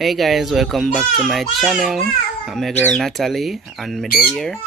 Hey guys, welcome back to my channel. I'm your girl Natalie and me here.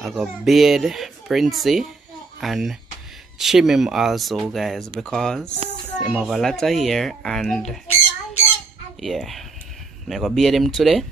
I got beard Princey and trim him also guys because I'm lot of hair and yeah. I got beard him today.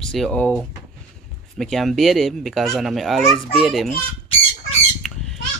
See how me can beard him because I know always beard him.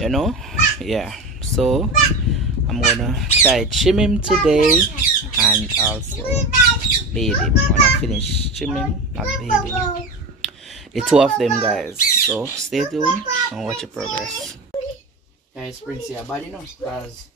You know? Yeah. So I'm gonna try trim him today and also bathe him when I finish trimming bathe him the two of them guys. So stay tuned and watch the progress. Guys Prince here bad enough because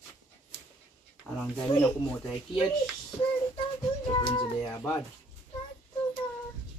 a long time you know come out of the cage. Prince they are bad.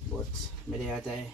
But me they are tired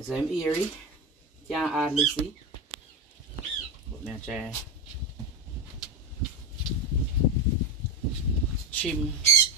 so I'm eerie can't hardly see. But me I try trim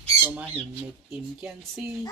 some of him make him can see.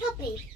Puppy.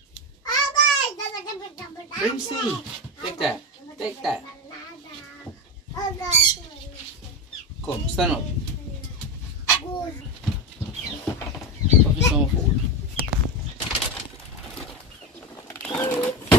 Princey, take that. Take that. Come, stand up. Cook some food.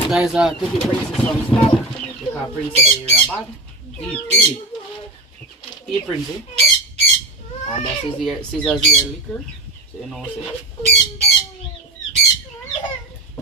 Guys, uh, take your princess some food. Because princess here bad. Eat, eat. Eat, princess. Eh? And that's his ear, scissors ear liquor. So you know I'm.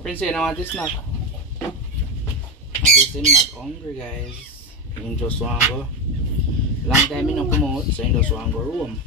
Princess, you know what this snack? I guess him not hungry, guys. He just want to go. Long time he not come out, so he just want to go home.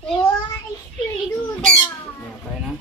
Why? Yeah, kinda.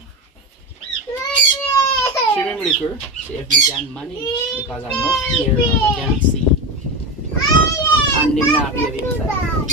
She remember liquor. See if we can manage because I'm not here as I can't see. And him not behave himself.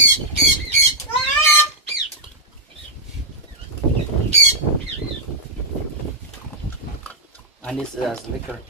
This is as liquor.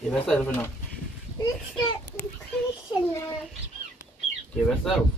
Give yourself enough. Give yourself.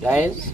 Guys,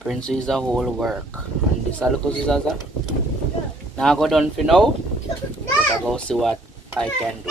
Prince is a whole work. And this a look is a Now go done for now. But I go see what I can do.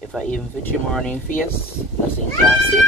If I even fit on in face, nothing can see.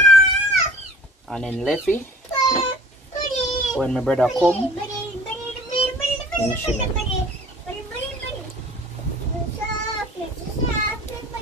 And then Leffy, when my brother come, him shimmy.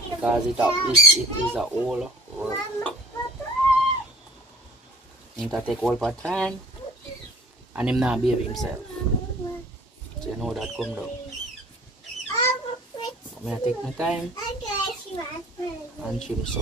Because it, it, it is a whole Him to take all for time. And him not behave himself. So you know that come down. I'm gonna take my time and trim so.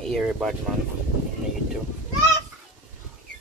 Hear a bad man. You need to.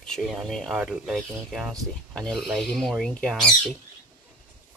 Train on me hard look like him can see. And you look like him more him can see.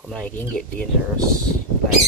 Come like him get dangerous. Like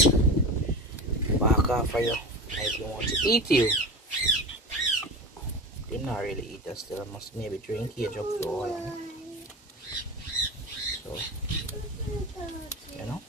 back off for you. Like he want to eat you. He not really eat us still. Must maybe drink cage up to oil. So, you know.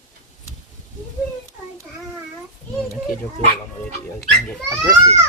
Make cage up to all. You you can get aggressive.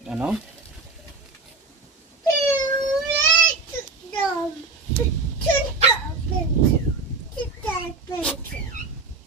You know.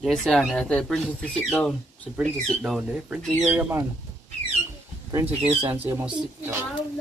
Yes, yeah, I tell Princess to sit down. So Princess sit down there. Princess, hear your man. Princess, yes, and say you must sit down.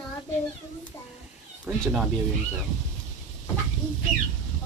Princess not behave himself.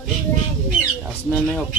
Yeah, smell me up.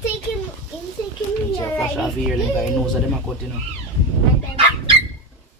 Take him, take him here, flash off here like I knows that them a cut.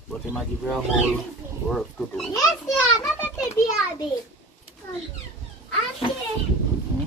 But him a give her a whole work to do. Yes, yeah, not a baby. Okay. Hmm?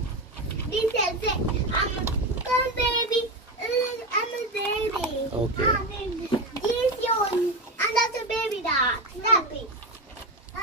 This is it. I'm a baby. A baby. Okay. Ah. This yours. I'm a baby dog. Stop it.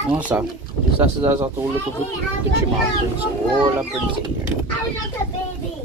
No, sir. This is scissors are too little to, to trim out Princess. All a Princess here. I'm not a baby.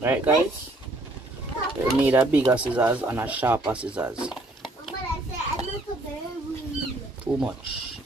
Right, guys? You need a bigger scissors and a sharper scissors. Mama, I said I'm not a baby. Too much.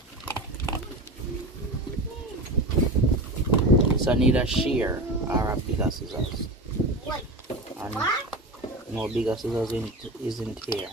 This I need a shear are a bigger scissors. What? And What? No bigger scissors in, isn't here.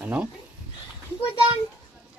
You know?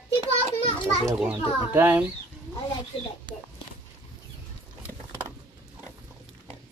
Take off my So we are going to take my time. I like it like that.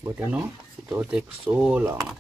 But you know, it will take so long.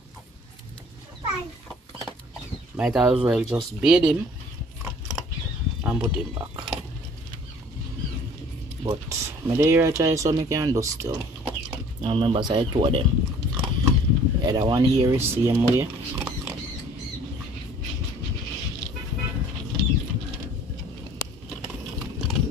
Bye. Might as well just bathe him and put him back. But dey here try so me can do still. I remember say two of them. The one here is same way.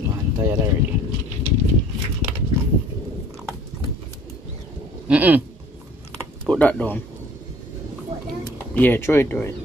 Man, tired already. Mm-mm. Put that down. Yeah, throw it, throw it.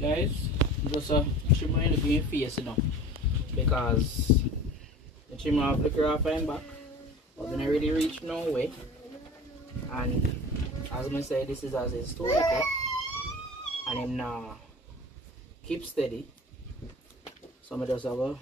Guys, just trimmer in the green face, you know, because the trimmer have liquor off him back, but I really reach no way. And as I say, this is as his story, okay? and him now keep steady. So I just have a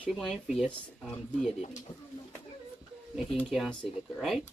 trimmer in face and beard him making can see liquor, right?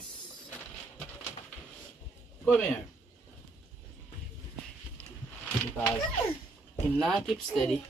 Come here. Because him not keep steady.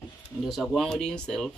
He just a go on with himself.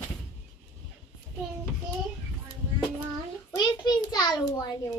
Pinsy. Where's one you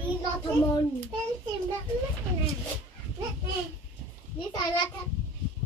He's not a money. Pinsy, not. This is not a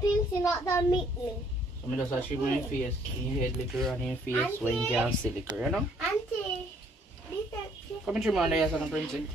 Pinsy, not the meet me. So I just a shimmer in face, in head liquor on his face when he can see liquor, you know? Auntie, this is Come and trim on there, son, Princey.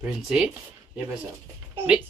Princey, give yourself. Bit.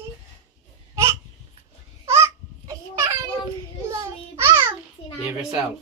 Behave yourself.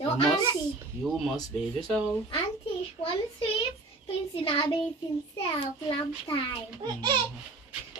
You must, Auntie. you must behave yourself. Auntie, one sweep. Prince not bathe himself long time. Mhm.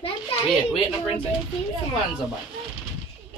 Long time Wait, Prince wait, no, bathe Your himself. one's a.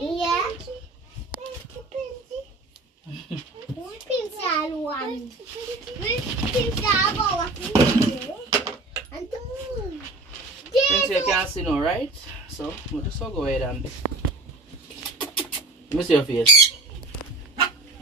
Yeah. Prince all one. Prince all go what And No, right? So, we'll just go ahead and... Let me see your face.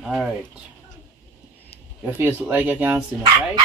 Alright. Your face look like you can't see no, right?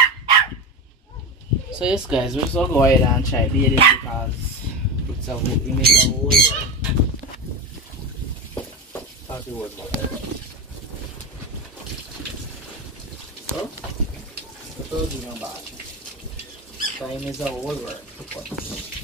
So yes guys, we'll just go ahead and try bathing because it's a it makes a whole world. Happy word, So, ito din ang bad. Time is a whole world.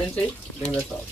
Princey, bring this up.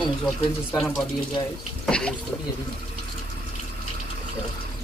Hmm, so princess stand up for these guys.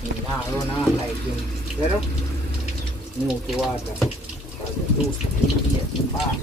To now run on like him. Pero, new to water. To be a in bath.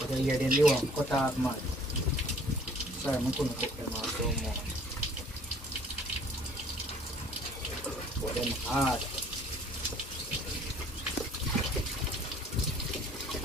But then here, then they want cut off mud. Sorry, I couldn't cook them out so much. Them hard.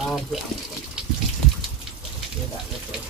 Hard to answer. Do that little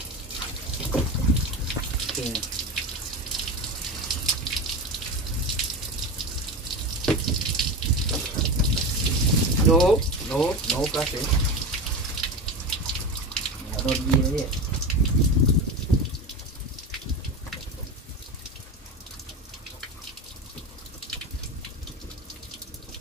thing. No, no, no flashing. I don't need it.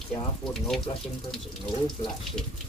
Yeah, put no flashing, Princess. No flashing.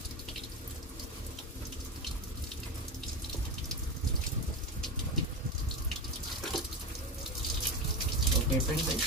Okay, Princess.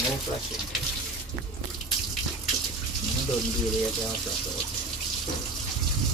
No flashing. No, don't do.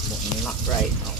But not right now.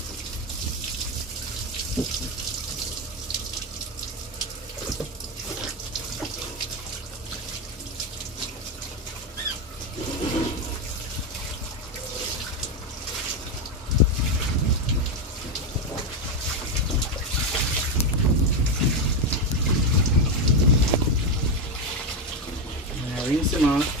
rinse him off.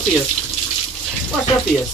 Wash your face. Wash your face.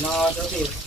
No, wash your face.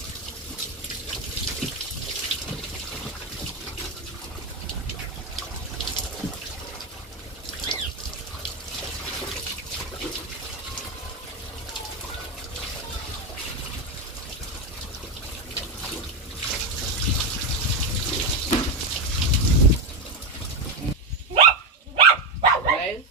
Guys,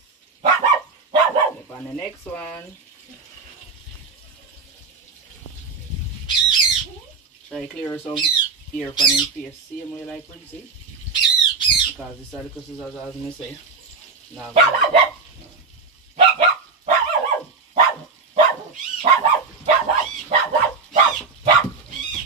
look on the next one. Try clear some hair from his face. Same way like Princey. Because this are the scissors as me say. Now go ahead.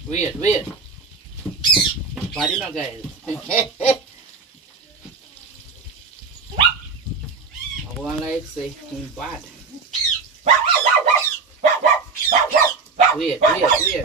Wait, wait. Body now guys. I want like say him bad. Wait, wait, wait.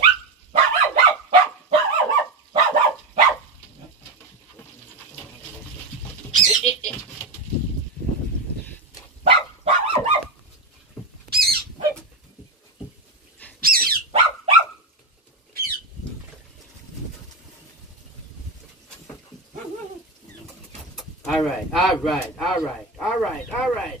Alright, alright, alright, alright, alright.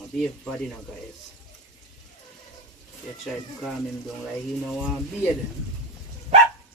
I'll be everybody now, guys. You try to calm him down like he no want beard.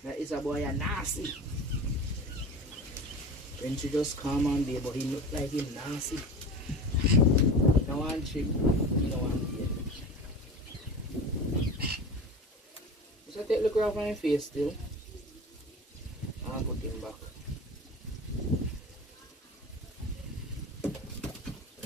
That is a boy a nasty. When she just calm on there, but he look like him nasty. He no want chip, he want beard. Just take a look on your face still. I'll put him back.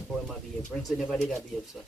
Boy, my beard. Prince never did a beard, sir.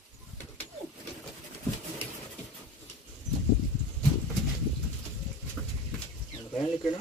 And the liquor now.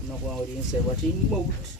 I'm not going with you and say what he moved.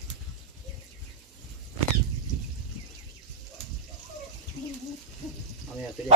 I'm here to this.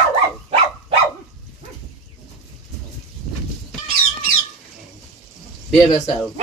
Behave yourself.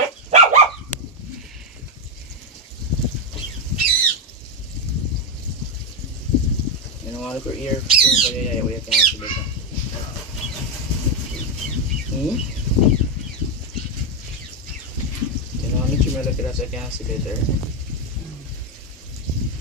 You know, want to look at your thing for your eye where you can see better. Hmm? You know, I'm trying to that so I can see better.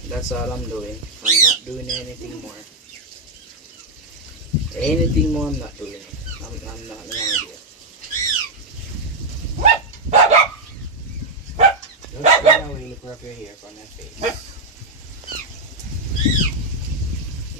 That's all I'm doing. I'm not doing anything more. Anything more, I'm not doing it. I'm, I'm not gonna do it. Look from your face.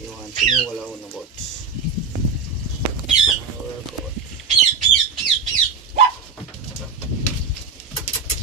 You want to know what I want about.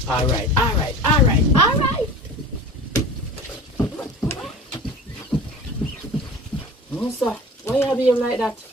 Alright, alright, alright, alright. No, sir. Why you behave like that?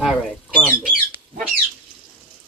Alright, calm down.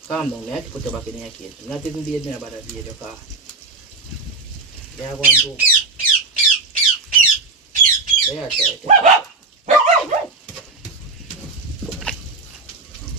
Calm down, you have to put your back in your cage. Not even be me about that beard, car. They are going to. They are trying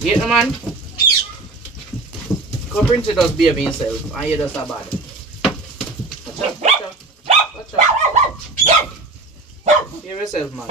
Wait, no, man. Come bring to us baby himself, and you just a bad. Watch out, watch out, watch out. Behave yourself, man.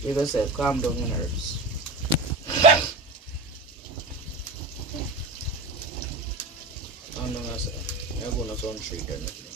Behave yourself, calm down your nerves. Calm down yourself. You're going to some street or nothing.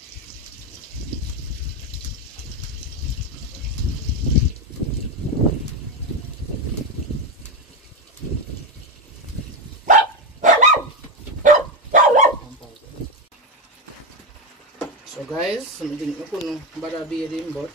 So guys, something ko no bada beating but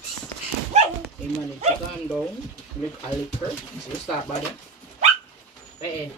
he managed to calm down, lick a liquor. So you start bada. Hey, hey.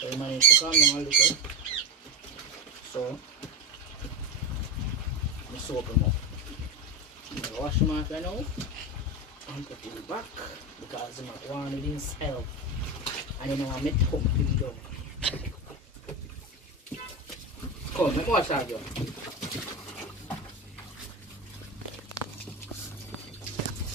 So you managed to calm down a little. So, I soap him up. I wash him off now and put him back because I'm want it himself. And then I met hook him down. Come, let me wash that.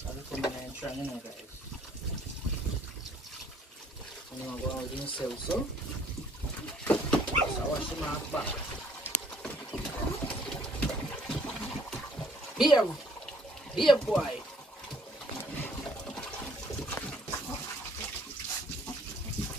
Sabi ko muna yung try na guys. Ano nga gawa din yung selso. Sawa si Mapa. Here! Here boy!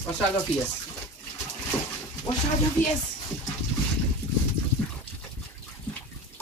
Wash out your face. Wash out your face!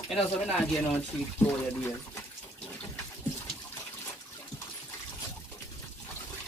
You know, so I'm not getting on cheap for you, dear.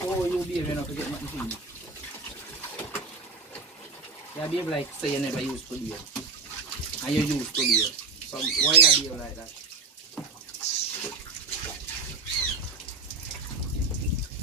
Oh, you behave enough to get nothing to You behave like say you never used to beer. And you used to beer. So why you behave like that?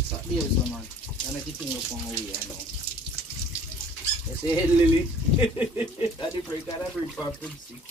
Stop behave so man. You make it thing up on way, I know. You say hey Lily. That the break that bring for Princey.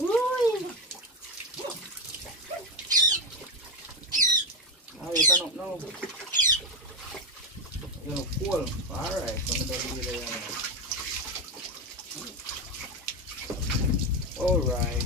Ooh. Now you turn up now. You're gonna fall. Alright, I'm gonna do it again. Alright.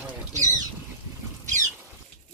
Alright.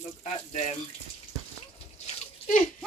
Look at them.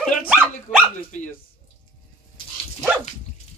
That's really cool the face. Yeah,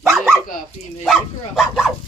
because female look.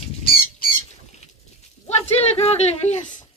What's your little ugly face?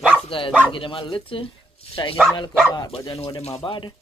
Let's guys, I'm get them a little. Try to get them a little bad, but I know them are bad.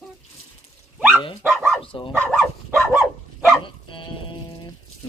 Yeah, so.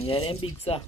Them big, sir.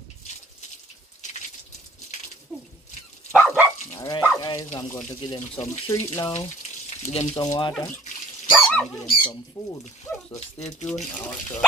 Alright, guys, I'm going to give them some treat now. Give them some water. And give them some food. So stay tuned. You.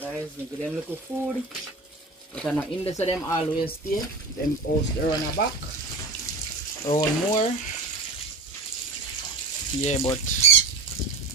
Guys, give them little food. But I'm not in this, so them always stay. Them host around the back. Around more. Yeah, but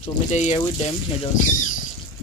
to me they here with them, I just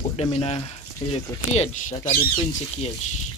put them in a little cage. That's a the Princey cage.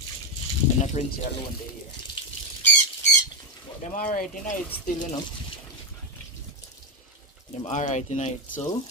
And the Princey alone they here. But them alright tonight still, you know. Them alright tonight, so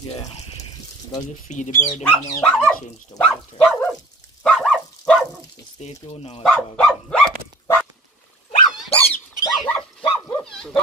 yeah. Gotta just feed the bird them now and change the water. So stay tuned now,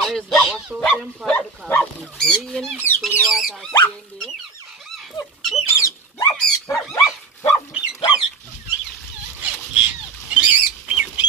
children. So guys, now wash out them part because it is green, so the water is staying there.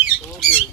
So good.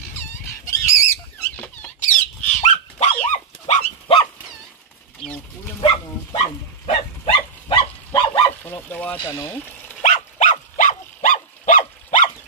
Now, pull them up now. Come. Pull up the water now.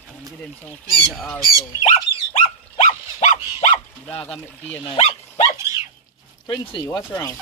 And give them some food now also. The dog got me day night. Princey, what's wrong?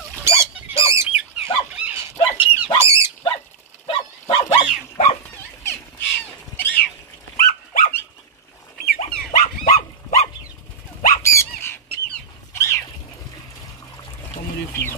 Come with you.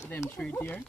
Put them treat here.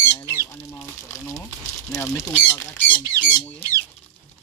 And I love animals, so you know. I have my two dogs at home same way.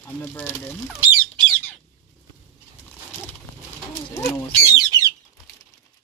And my bird them. What?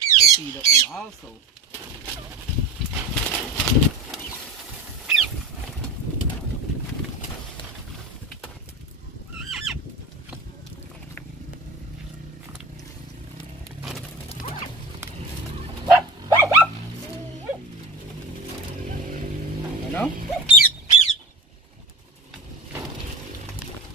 They feed up them also.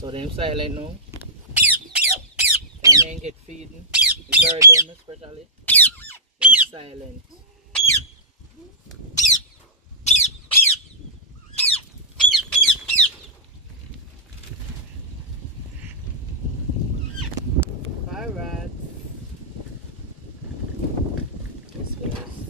So them silent now feeding. You bury them especially. This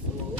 slow.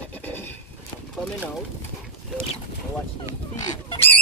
I'm coming out. Just watch them feed.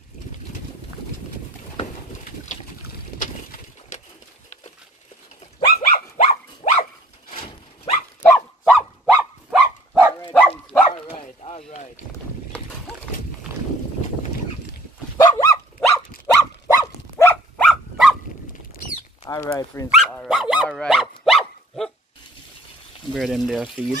Where them there feed.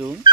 Tuned.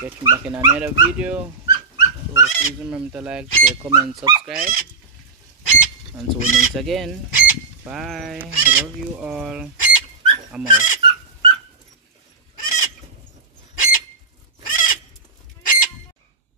Catch me back in another video. So please remember to like, share, comment, subscribe. Until we meet again. Bye. I love you all. I'm out.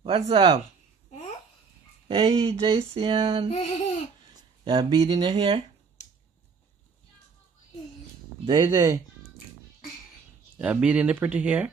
What's up? Hey Jason. Yeah, beating your hair? Day Day. Yeah, beating the pretty hair?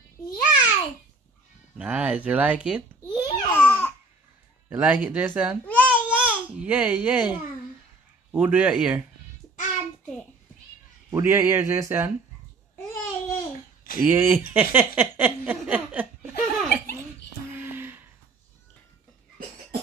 Nice. You like it? Yeah. You like it, Jason? Yeah, Yay, yay. yeah. Who do your ear? Auntie. Who do your ear, Jason? Yeah, yeah. Yay.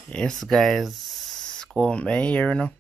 yes, guys. My hair, you know.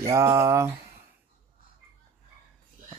Yeah.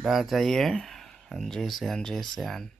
Daughter here. And Jason and Jason.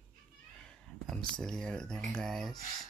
I'm still here with them, guys.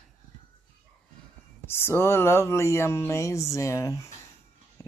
So lovely, amazing.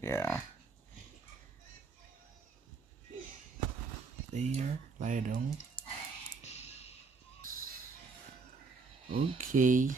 Yeah. There, lie down. Okay.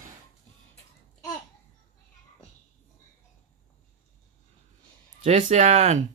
Jason!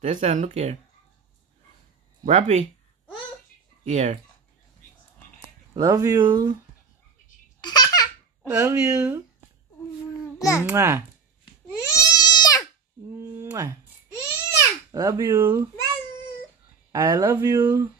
Jason, look here. Rappy! Mm. here. Love you. Love you. Mwah. Mwah. Love you. I love you.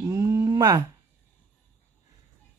Mwah.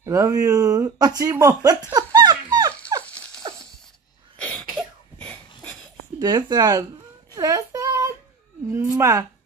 Love you. Oh, chị một. Jason. Jason. Mwah.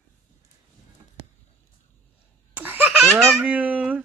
Love you.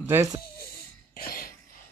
Jason.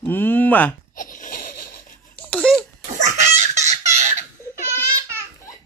Mwah.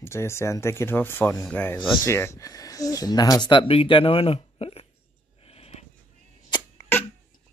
Jason, take it for fun, guys. Watch here. So now stop doing that now, no?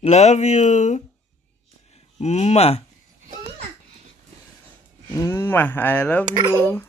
Love you. Mwah. Mwah. I love you.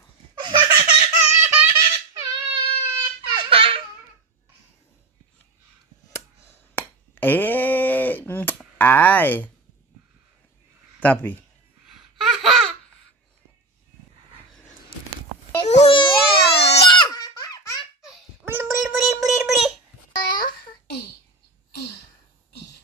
Mm, ai. Tapi.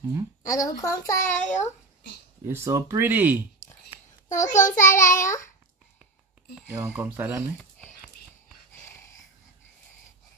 Hmm? Ako kung sa'yo. You're so pretty. Kung sa'yo. You to come sit me?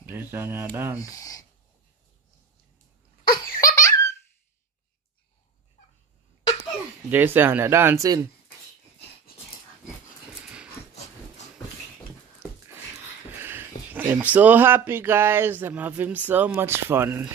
This on your dance. Jason, you're dancing. I'm so happy, guys. I'm having so much fun.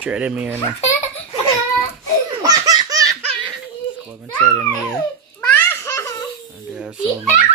Try them here now. Come and try them here. And they are so much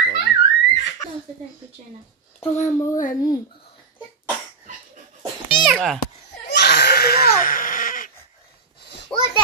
What the?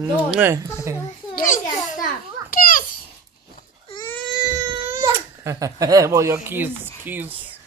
Mwah. Yes, yes, stop. Your kiss, kiss.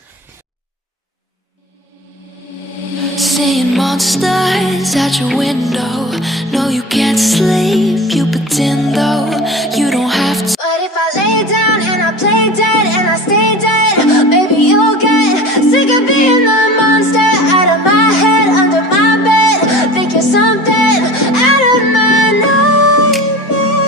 Seeing monsters at your window. No, you can't sleep. You pretend though you don't